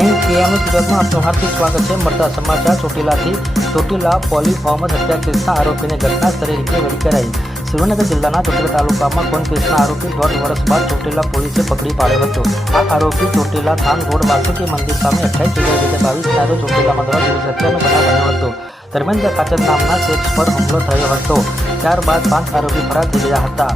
ગુજરાતમાં આપનું હાર્દિક સ્વાગત છે. મળતા સમાચાર ચોટીલાથી. ચોટીલા પોલી મોહમ્મદ હત્યા કેસના આરોપીને ઘટના સ્થળે રિકવરી કરાઈ. સુરેન્દ્રનગર જિલ્લાના ચોટીલા તાલુકામાં કોન કેસના આરોપી દોઢ વર્ષ બાદ ચોટીલા પોલીસે પકડી પાડ્યો હતો. આ આરોપી ચોટીલા થાન રોડ વાસુકી મંદિર સામે અઠ્યાવીસ જુલાઈ બે હજાર બાવીસના રોજ ચોટીલામાં દોઢ દિવસ હત્યાનો બનાવ બન્યો હતો. ધર્મેન્દ્ર કાચર નામના શેખ્સ પર હુમલો થયો હતો. ત્યારબાદ પાંચ આરોપી ફરાર થઈ ગયા હતા.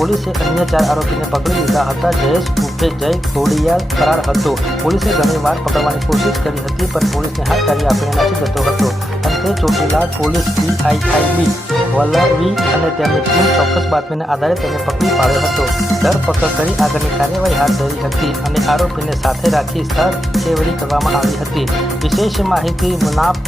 પોલીસે અન્ય ચાર આરોપીને પકડી લીધા હતા. જયેશ ઉર્ફે જય ઘોડિયાલ ફરાર હતો. પોલીસે ઘણી વાર પકડવાની કોશિશ કરી હતી, પણ પોલીસને હાથ કાઢી આપીને નાસી જતો હતો. અંતે ચોટીલા પોલીસ પીઆઈઆઈબી વલવી અને તેમની ટીમ ચોક્કસ બાતમીના આધારે તેને પકડી પાડ્યો હતો. ધરપકડ કરી આગળની કાર્યવાહી હાથ ધરી હતી અને આરોપીને સાથે રાખી સ્થળ કેવડી કરવામાં આવી હતી. વિશેષ માહિતી મુનાફ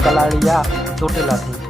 કલાડિયા ચોટીલાથી.